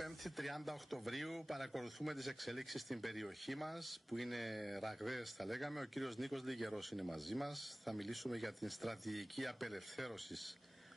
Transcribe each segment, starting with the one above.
Είναι 5η 30 Οκτωβρίου. Παρακολουθούμε τις εξελίξεις στην περιοχή μας, που είναι ραγδαίες, θα λέγαμε. Ο κύριος Νίκος Λιγερός είναι μαζί μας. Θα μιλήσουμε για την στρατηγική απελευθέρωσης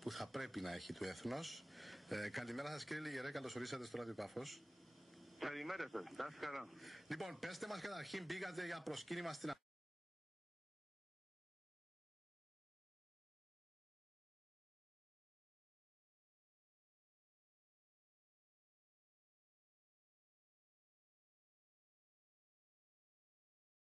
που θα πρέπει να έχει το έθνος. Ε, καλημέρα σας, κύριε Λιγερέ. Καλώς ορίσατε στο ραδιοπάφο. Καλημέρα σας. Να καλά. Λοιπόν, πέστε μας καταρχήν, πήγατε για προσκύνημα στην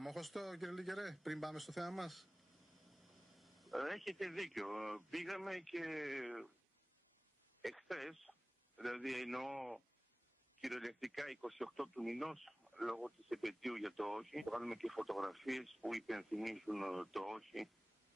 Αμόχωστο κύριε Λιγερέ, πριν πάμε στο θέμα μας; Ε, έχετε δίκιο. Πήγαμε και εχθές, δηλαδή εννοώ κυριολεκτικά 28 του μηνός, λόγω της επαιτίου για το όχι. Βάλουμε και φωτογραφίες που υπενθυμίζουν το όχι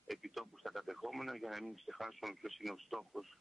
επιτόπου στα κατεχόμενα για να μην ξεχάσουμε ποιος είναι ο στόχος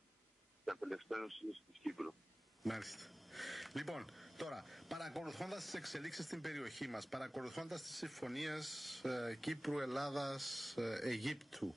της απελευθέρωσης της Κύπρου. Μάλιστα. Λοιπόν, τώρα, παρακολουθώντας τις εξελίξεις στην περιοχή μας, παρακολουθώντας τις συμφωνίες ε, Κύπρου, Ελλάδας, ε, Αιγύπτου,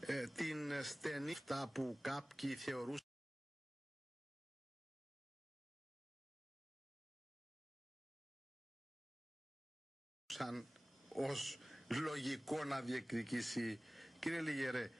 ε, την στενή αυτά που κάποιοι θεωρούσαν. σαν ως λογικό να διεκδικήσει. Κύριε Λιγερέ,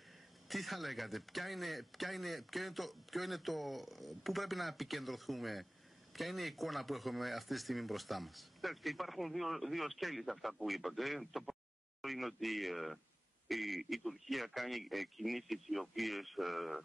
τι θα λέγατε, ποια είναι, ποια είναι, ποιο, είναι το, ποιο είναι το, πού πρέπει να επικεντρωθούμε, ποια είναι η εικόνα που έχουμε αυτή τη στιγμή μπροστά μας; Εντάξει, υπάρχουν δύο, δύο σκέλης σε αυτά που είπατε. Το πρώτο είναι ότι ε, η, η Τουρκία κάνει ε, κινήσεις οι οποίες ε,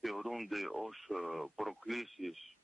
θεωρούνται ως ε, προκλήσεις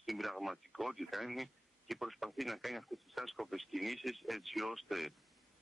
στην πραγματικότητα είναι και προσπαθεί να κάνει αυτές τις άσκοπες κινήσεις έτσι ώστε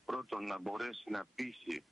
πρώτον να μπορέσει να πείσει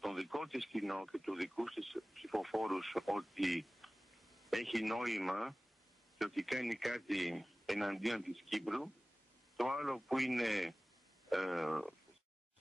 τον δικό της κοινό και του δικού της ψηφοφόρους ότι έχει νόημα και ότι κάνει κάτι εναντίον της Κύπρου. Το άλλο που είναι ε,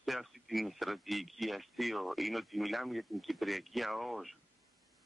σε αυτή την στρατηγική αστείο είναι ότι μιλάμε για την Κυπριακή ΑΟΣ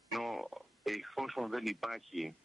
ενώ εφόσον δεν υπάρχει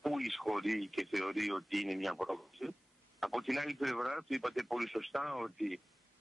που εισχωρεί και θεωρεί ότι είναι μια πρόκληση. Από την άλλη πλευρά του είπατε πολύ σωστά ότι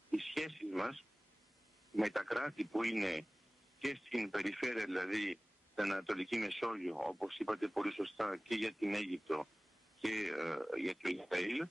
οι σχέσεις μας με τα κράτη που είναι και στην περιφέρεια, δηλαδή στην Ανατολική Μεσόγειο, όπως είπατε πολύ σωστά και για την Αίγυπτο και ε, για το Ισραήλ,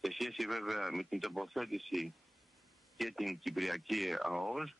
σε σχέση βέβαια με την τοποθέτηση και την Κυπριακή ΑΟΣ,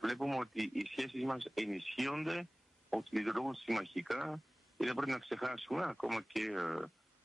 βλέπουμε ότι οι σχέσεις μας ενισχύονται, ότι λειτουργούν συμμαχικά και δεν πρέπει να ξεχάσουμε ακόμα και ε,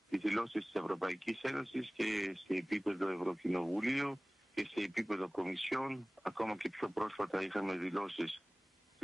τις δηλώσεις της Ευρωπαϊκής Ένωσης και σε επίπεδο Ευρωκοινοβουλίου και σε επίπεδο κομισιών, ακόμα και πιο πρόσφατα είχαμε δηλώσεις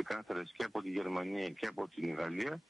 ξεκάθαρες και από τη Γερμανία και από την Γαλλία,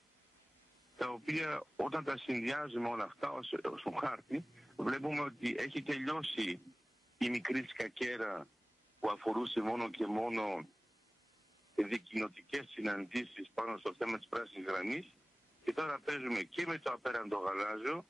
τα οποία όταν τα συνδυάζουμε όλα αυτά ως, ως χάρτη, βλέπουμε ότι έχει τελειώσει η μικρή σκακέρα που αφορούσε μόνο και μόνο δικοινοτικές συναντήσεις πάνω στο θέμα της πράσινης γραμμής. Και τώρα παίζουμε και με το απέραντο γαλάζιο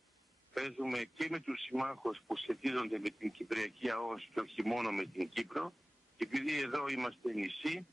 παίζουμε και με τους συμμάχους που σχετίζονται με την Κυπριακή ΑΟΣ και όχι μόνο με την Κύπρο. Και επειδή εδώ είμαστε νησί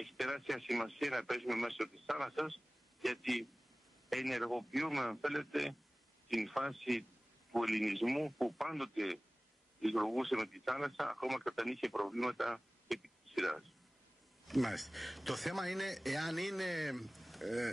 έχει τεράστια σημασία να παίζουμε μέσω της θάλασσας γιατί ενεργοποιούμε αν θέλετε την φάση του ελληνισμού που πάντοτε λειτουργούσε με τη θάλασσα ακόμα και όταν είχε προβλήματα επί της σειράς. Μάλιστα. Το θέμα είναι εάν είναι ε,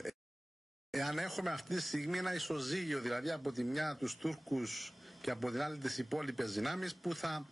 εάν έχουμε αυτή τη στιγμή ένα ισοζύγιο, δηλαδή από τη μια τους Τούρκους και από την άλλη τις υπόλοιπες δυνάμεις που θα...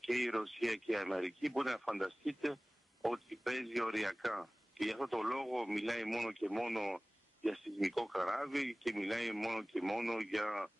Και η Ρωσία και η Αμερική μπορεί να φανταστείτε ότι παίζει οριακά. Και για αυτό το λόγο μιλάει μόνο και μόνο για σεισμικό καράβι και μιλάει μόνο και μόνο για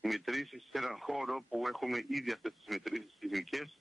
μετρήσεις σε έναν χώρο που έχουμε ήδη αυτές τις μετρήσεις σεισμικές.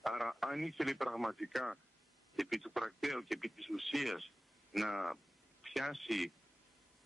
Άρα αν ήθελε πραγματικά επί του πρακτέου και επί της ουσίας να πιάσει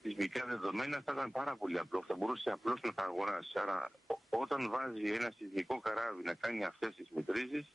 σεισμικά δεδομένα θα ήταν πάρα πολύ απλό. Θα μπορούσε απλώς να τα αγοράσει. Άρα, όταν βάζει ένα σεισμικό καράβι να κάνει αυτές τις μετρήσεις,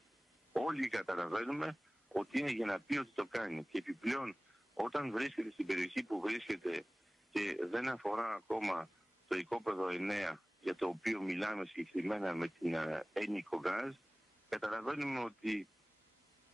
όλοι καταλαβαίνουμε ότι είναι για να πει ότι το κάνει. Και επιπλέον, όταν βρίσκεται στην περιοχή που βρίσκεται και δεν αφορά ακόμα το οικόπεδο 9 για το οποίο μιλάμε συγκεκριμένα με την ένικο γκάζ, καταλαβαίνουμε ότι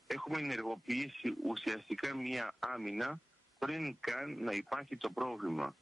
έχουμε ενεργοποιήσει ουσιαστικά μια άμυνα πριν καν να υπάρχει το πρόβλημα.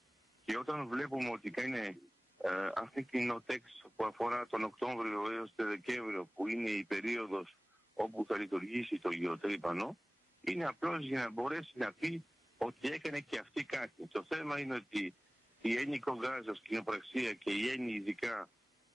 Και όταν βλέπουμε ότι κάνει ε, αυτή την νοτέξ που αφορά τον Οκτώβριο έως τον Δεκέμβριο που είναι η περίοδος όπου θα λειτουργήσει το γεωτρύπανο είναι απλώς για να μπορέσει να πει ότι έκανε και αυτή κάτι. Το θέμα είναι ότι η Έννη Κογκάζ ως κοινοπραξία και η Έννη ειδικά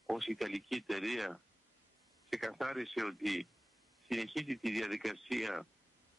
ως Ιταλική εταιρεία ξεκαθάρισε ότι συνεχίζει τη διαδικασία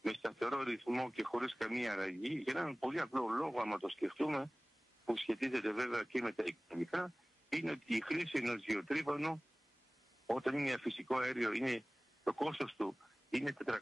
με σταθερό ρυθμό και χωρίς καμία αλλαγή για έναν πολύ απλό λόγο άμα το σκεφτούμε που σχετίζεται βέβαια και με τα οικονομικά είναι ότι η χρήση ενός γεωτρύπανου όταν είναι ένα φυσικό αέριο είναι το κόστος του είναι 450.000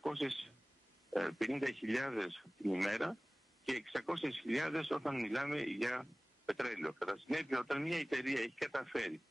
την ημέρα και 600.000 όταν μιλάμε για πετρέλαιο. Κατά συνέπεια, όταν μια εταιρεία έχει καταφέρει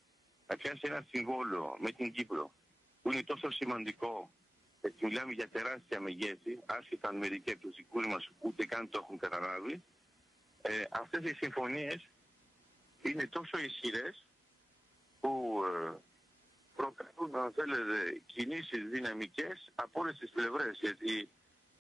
να πιάσει ένα συμβόλαιο με την Κύπρο που είναι τόσο σημαντικό, γιατί μιλάμε για τεράστια μεγέθη, άσχετα αν μερικοί από τους δικούς μας ούτε καν το έχουν καταλάβει, ε, αυτές οι συμφωνίες είναι τόσο ισχυρές που ε, προκαλούν, αν θέλετε, κινήσεις δυναμικές από όλες τις πλευρές. Γιατί,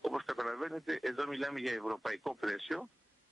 όπως καταλαβαίνετε, εδώ μιλάμε για ευρωπαϊκό πλαίσιο,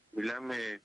μιλάμε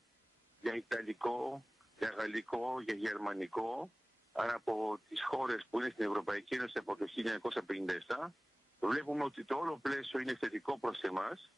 για Ιταλικό, για Γαλλικό, για Γερμανικό, άρα από τις χώρες που είναι στην Ευρωπαϊκή Ένωση από το 1957, βλέπουμε ότι το όλο πλαίσιο είναι θετικό προς εμάς.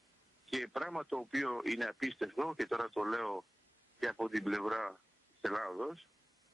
Και πράγμα το οποίο είναι απίστευτο και τώρα το λέω και από την πλευρά της Ελλάδος,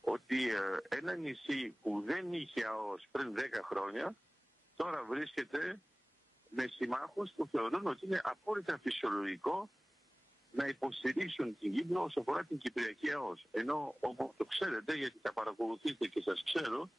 ότι ε, ένα νησί που δεν είχε ΑΟΣ πριν 10 χρόνια, τώρα βρίσκεται με συμμάχους που θεωρούν ότι είναι απόλυτα φυσιολογικό να υποστηρίξουν την Κύπρο όσο αφορά την Κυπριακή ΑΟΣ. Ενώ όπως το ξέρετε, γιατί τα παρακολουθείτε και σας ξέρω,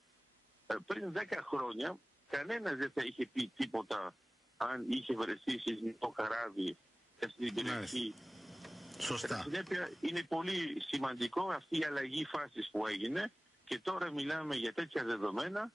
ε, πριν 10 χρόνια κανένας δεν θα είχε πει τίποτα αν είχε βρεθεί σεισμικό καράβι στην περιοχή. Σωστά. συνέπεια είναι πολύ σημαντικό αυτή η αλλαγή φάσης που έγινε και τώρα μιλάμε για τέτοια δεδομένα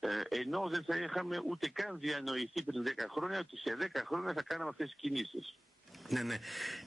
ε, ενώ δεν θα είχαμε ούτε καν διανοηθεί πριν 10 χρόνια ότι σε 10 χρόνια θα κάναμε αυτές τις κινήσεις. Ναι, ναι.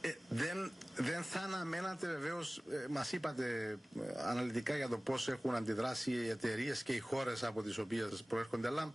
Ε, δεν, δεν θα αναμένατε βεβαίως, ε, μας είπατε ε, αναλυτικά για το πώς έχουν αντιδράσει οι εταιρείες και οι χώρες από τις οποίες προέρχονται, αλλά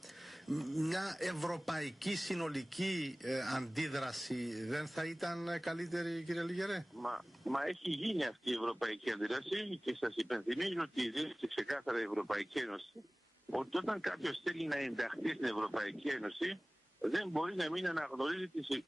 μια ευρωπαϊκή συνολική ε, αντίδραση δεν θα ήταν καλύτερη, κύριε Λιγερέ; Μα, μα έχει γίνει αυτή η ευρωπαϊκή αντίδραση και σας υπενθυμίζω ότι δίνεται ξεκάθαρα η Ευρωπαϊκή Ένωση ότι όταν κάποιος θέλει να ενταχθεί στην Ευρωπαϊκή Ένωση δεν μπορεί να μην αναγνωρίζει τις ε,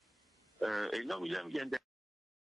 ενώ μιλάμε για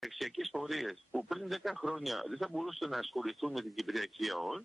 ενταξιακές πορείες που πριν 10 χρόνια δεν θα μπορούσαν να ασχοληθούν με την Κυπριακή ΑΟΛ,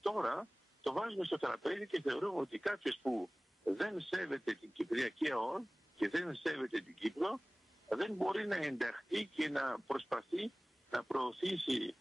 τώρα το βάζουμε στο τραπέζι και θεωρούμε ότι κάποιος που δεν σέβεται την Κυπριακή ΑΟΛ και δεν σέβεται την Κύπρο δεν μπορεί να ενταχθεί και να προσπαθεί να προωθήσει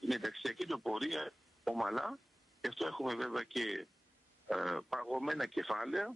την ενταξιακή του πορεία ομαλά. Γι' αυτό έχουμε βέβαια και ε, παγωμένα κεφάλαια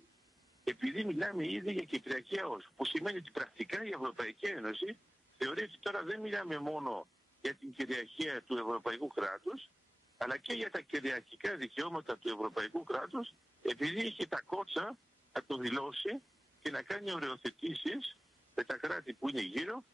επειδή μιλάμε ήδη για Κυπριακή ΑΟΣ, που σημαίνει ότι πρακτικά η Ευρωπαϊκή Ένωση θεωρεί ότι τώρα δεν μιλάμε μόνο για την κυριαρχία του Ευρωπαϊκού κράτους, αλλά και για τα κυριαρχικά δικαιώματα του Ευρωπαϊκού κράτους, επειδή είχε τα κότσα να το δηλώσει και να κάνει οριοθετήσεις με τα κράτη που είναι γύρω.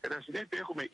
Κατά συνέπεια έχουμε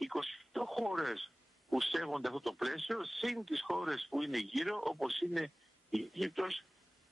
28 χώρες που σέβονται αυτό το πλαίσιο, συν τις χώρες που είναι γύρω, όπως είναι η Αίγυπτος,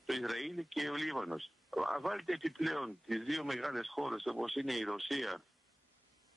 το Ισραήλ και ο Λίβανος βάλτε επιπλέον τις δύο μεγάλες χώρες όπως είναι η Ρωσία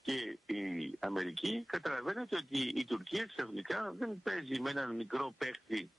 και η Αμερική, καταλαβαίνετε ότι η Τουρκία ξαφνικά δεν παίζει με έναν μικρό παίχτη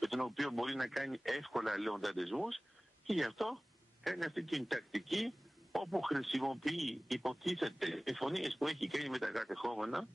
με τον οποίο μπορεί να κάνει εύκολα λεονταντισμούς και γι' αυτό κάνει αυτή την τακτική όπου χρησιμοποιεί υποτίθεται συμφωνίες που έχει κάνει με τα κατεχόμενα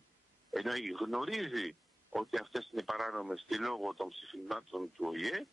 ενώ γνωρίζει ότι αυτές είναι παράνομες στη λόγω των ψηφισμάτων του ΟΗΕ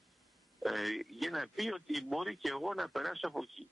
ε, για να πει ότι μπορεί και εγώ να περάσω από εκεί.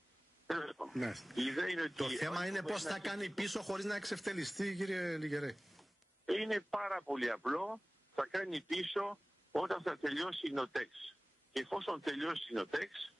Ναι. είναι το θέμα είναι πώς θα κάνει πίσω χωρίς να εξευτελιστεί κύριε Λιγερέ. Είναι πάρα πολύ απλό. Θα κάνει πίσω όταν θα τελειώσει η Νοτέξ. Και εφόσον τελειώσει η Νοτέξ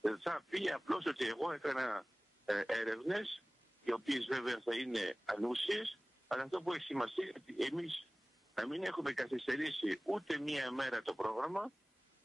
ε, θα πει απλώς ότι εγώ έκανα ε, έρευνες οι οποίες βέβαια θα είναι ανούσιες αλλά αυτό που έχει σημασία είναι ότι εμείς να μην έχουμε καθυστερήσει ούτε μία μέρα το πρόγραμμα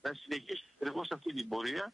να συνεχίσουμε ακριβώ αυτή την πορεία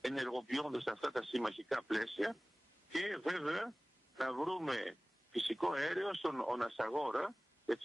ενεργοποιώντας αυτά τα συμμαχικά πλαίσια και βέβαια να βρούμε φυσικό αέριο στον Ονασαγόρα γιατί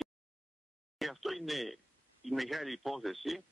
και αυτό είναι η μεγάλη υπόθεση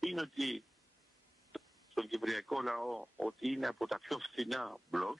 είναι ότι στον κυπριακό λαό ότι είναι από τα πιο φθηνά μπλοκ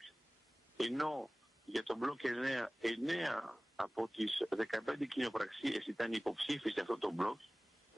ενώ για τον μπλοκ 9, 9 από τις 15 κοινοπραξίες ήταν υποψήφιες για αυτό το μπλοκ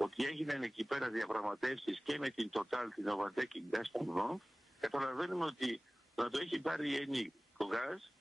ότι έγιναν εκεί πέρα διαπραγματεύσεις και με την Total, την Novatec και την Gazprom, καταλαβαίνουμε ότι να το έχει πάρει η Έννη Κογάς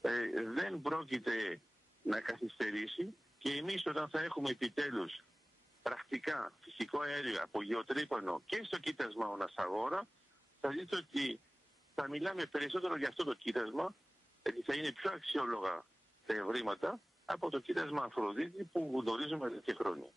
ε, δεν πρόκειται να καθυστερήσει και εμείς όταν θα έχουμε επιτέλους πρακτικά φυσικό αέριο από γεωτρύπανο και στο κοίτασμα Ονασαγόρα θα δείτε ότι θα μιλάμε περισσότερο για αυτό το κοίτασμα γιατί θα είναι πιο αξιόλογα τα ευρήματα από το κοίτασμα Αφροδίτη που γνωρίζουμε εδώ και χρόνια.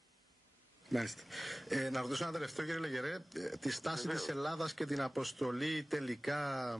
Μάλιστα. Ε, να ρωτήσω ένα τελευταίο κύριε Λεγερέ, ε, τη στάση της Ελλάδας και την αποστολή τελικά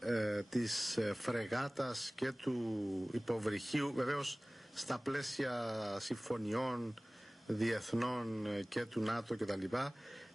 ε, της ε, φρεγάτας και του υποβρυχίου, βεβαίως στα πλαίσια συμφωνιών διεθνών ε, και του ΝΑΤΟ κτλ.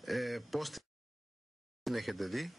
Ε, πώς την έχετε δει;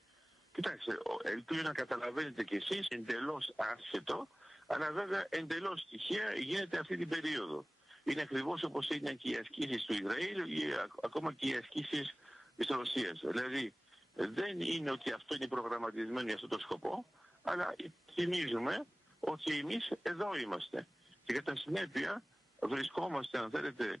Κοιτάξτε, ελπίζω να καταλαβαίνετε κι εσείς εντελώς άσχετο, αλλά βέβαια εντελώς στοιχεία γίνεται αυτή την περίοδο. Είναι ακριβώς όπως είναι και οι ασκήσεις του Ισραήλ ή ακόμα και οι ασκήσεις της Ρωσίας. Δηλαδή δεν είναι ότι αυτό είναι προγραμματισμένο για αυτό το σκοπό, αλλά θυμίζουμε ότι εμείς εδώ είμαστε. Και κατά συνέπεια βρισκόμαστε, αν θέλετε,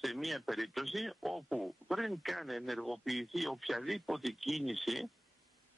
σε μια περίπτωση όπου πριν καν ενεργοποιηθεί οποιαδήποτε κίνηση,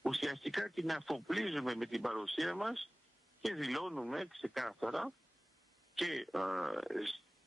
ουσιαστικά την αφοπλίζουμε με την παρουσία μας και δηλώνουμε ξεκάθαρα και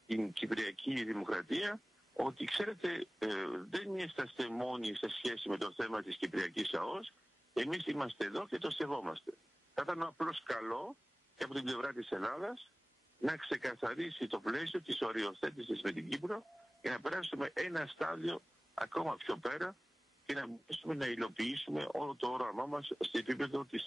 στην Κυπριακή Δημοκρατία ότι ξέρετε ε, δεν είσαστε μόνοι σε σχέση με το θέμα της Κυπριακής ΑΟΣ, εμείς είμαστε εδώ και το σεβόμαστε. Θα ήταν απλώς καλό και από την πλευρά της Ελλάδας να ξεκαθαρίσει το πλαίσιο της οριοθέτησης με την Κύπρο και να περάσουμε ένα στάδιο ακόμα πιο πέρα και να μπορέσουμε να υλοποιήσουμε όλο το όραμά μας στο επίπεδο της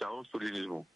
ΑΟΣ του ελληνισμού.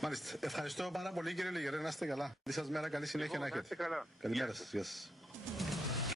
Μάλιστα. Ευχαριστώ πάρα πολύ κύριε Λιγερέ. Να είστε καλά. Καλή σας μέρα, καλή συνέχεια να έχετε. Καλημέρα σας. Γεια σας.